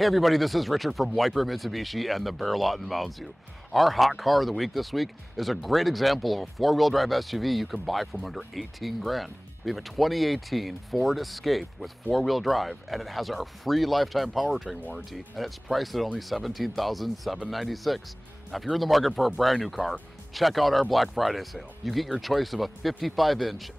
Hey everybody, this is Richard from White Bear Mitsubishi and the Bear Lot in Mounds View. Our hot car of the week this week is a great example of a four-wheel drive SUV you can buy from under 18 grand. We have a 2018 Ford Escape with four-wheel drive and it has our free lifetime powertrain warranty and it's priced at only $17,796. Now if you're in the market for a brand new car, check out our Black Friday sale. You get your choice of a 55-inch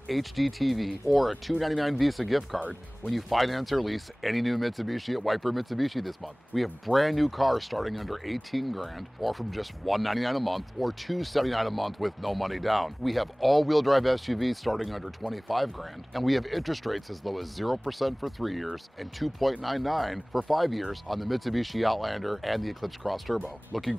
HD TV or a 299 Visa gift card when you finance or lease any new Mitsubishi at White Bear Mitsubishi this month. We have brand new cars starting under 18 grand or from just 199 a month or 279 a month with no money down. We have all-wheel drive SUVs starting under 25 grand and we have interest rates as low as 0% for three years and 2.99 for five years on the Mitsubishi Outlander and the Eclipse Cross Turbo. Looking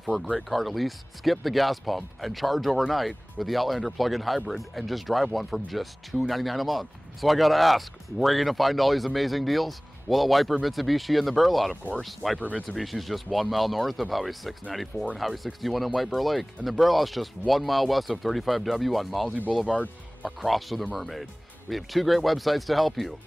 for a great car to lease? Skip the gas pump and charge overnight with the Outlander plug-in hybrid and just drive one from just 299 a month. So I gotta ask, where are you gonna find all these amazing deals? Well, at White Bear Mitsubishi in the Bear Lot, of course. White Bear Mitsubishi is just one mile north of Highway 694 and Highway 61 in White Bear Lake. And the Bear is just one mile west of 35W on Mounds View Boulevard across from the Mermaid. We have two great websites to help you,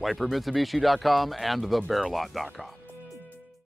whitebearmitsubishi.com and thebearlot.com.